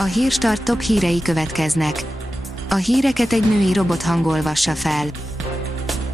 A hírstart top hírei következnek. A híreket egy női robot hangolvassa fel.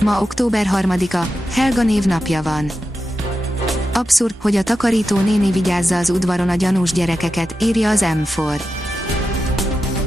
Ma október 3-a, Helga név napja van. Abszurd, hogy a takarító néni vigyázza az udvaron a gyanús gyerekeket, írja az M4.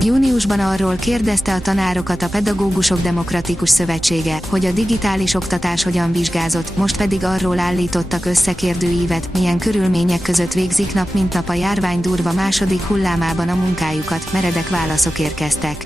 Júniusban arról kérdezte a tanárokat a Pedagógusok Demokratikus Szövetsége, hogy a digitális oktatás hogyan vizsgázott, most pedig arról állítottak összekérdőívet, milyen körülmények között végzik nap mint nap a járvány durva második hullámában a munkájukat, meredek válaszok érkeztek.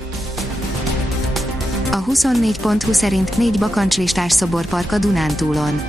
A 24.20 szerint négy bakancslistás szoborpark a Dunántúlon.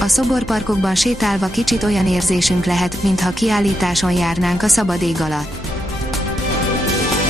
A szoborparkokban sétálva kicsit olyan érzésünk lehet, mintha kiállításon járnánk a szabad ég alatt.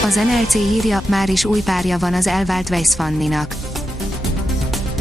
Az NLC írja, már is új párja van az elvált Weiss Fanninak.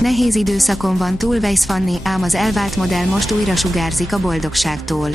Nehéz időszakon van túl Weiss Fanni, ám az elvált modell most újra sugárzik a boldogságtól.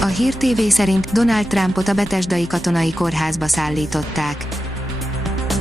A Hír TV szerint Donald Trumpot a Betesdai Katonai Kórházba szállították.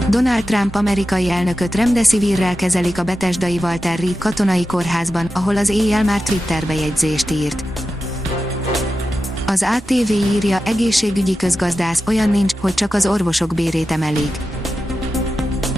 Donald Trump amerikai elnököt remdesivirrel kezelik a Betesdai Walter Reed Katonai Kórházban, ahol az éjjel már Twitter bejegyzést írt. Az ATV írja, egészségügyi közgazdász, olyan nincs, hogy csak az orvosok bérét emelik.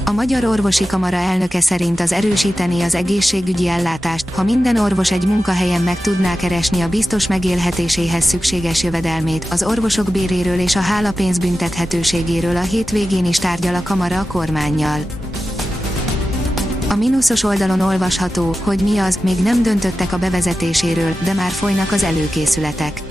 A Magyar Orvosi Kamara elnöke szerint az erősíteni az egészségügyi ellátást, ha minden orvos egy munkahelyen meg tudná keresni a biztos megélhetéséhez szükséges jövedelmét, az orvosok béréről és a hálapénz büntethetőségéről a hétvégén is tárgyal a Kamara a kormányjal. A mínuszos oldalon olvasható, hogy mi az, még nem döntöttek a bevezetéséről, de már folynak az előkészületek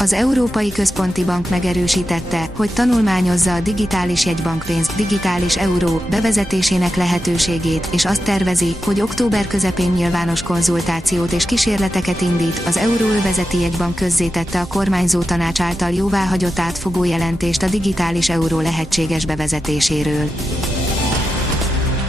az Európai Központi Bank megerősítette, hogy tanulmányozza a digitális jegybankpénz, digitális euró bevezetésének lehetőségét, és azt tervezi, hogy október közepén nyilvános konzultációt és kísérleteket indít. Az Euróövezeti Jegybank közzétette a kormányzó tanács által jóváhagyott átfogó jelentést a digitális euró lehetséges bevezetéséről.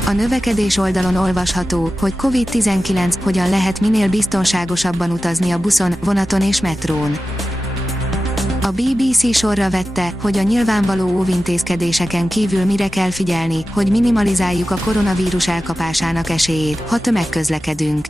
A növekedés oldalon olvasható, hogy COVID-19 hogyan lehet minél biztonságosabban utazni a buszon, vonaton és metrón. A BBC sorra vette, hogy a nyilvánvaló óvintézkedéseken kívül mire kell figyelni, hogy minimalizáljuk a koronavírus elkapásának esélyét, ha tömegközlekedünk.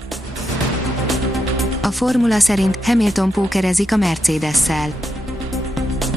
A formula szerint Hamilton pókerezik a Mercedes-szel.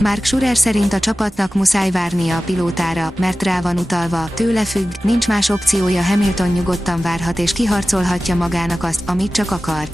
Mark Schurer szerint a csapatnak muszáj várnia a pilótára, mert rá van utalva, tőle függ, nincs más opciója Hamilton nyugodtan várhat és kiharcolhatja magának azt, amit csak akar.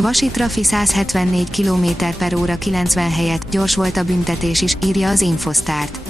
Vasi Trafi 174 km per óra 90 helyett gyors volt a büntetés is, írja az Infosztárt.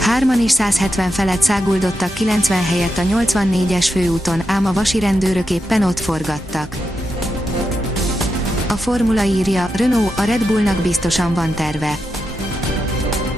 Hárman is 170 felett száguldottak 90 helyett a 84-es főúton, ám a vasi rendőrök éppen ott forgattak. A formula írja, Renault, a Red Bullnak biztosan van terve.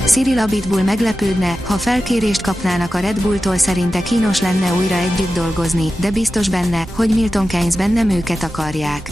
Cyril Abitbull meglepődne, ha felkérést kapnának a Red Bulltól szerinte kínos lenne újra együtt dolgozni, de biztos benne, hogy Milton Keynesben nem őket akarják.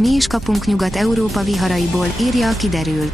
Mi is kapunk Nyugat-Európa viharaiból, írja a kiderül.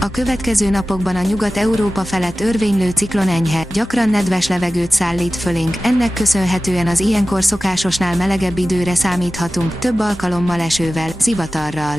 A következő napokban a Nyugat-Európa felett örvénylő ciklon enyhe, gyakran nedves levegőt szállít fölénk, ennek köszönhetően az ilyenkor szokásosnál melegebb időre számíthatunk, több alkalommal esővel, zivatarral.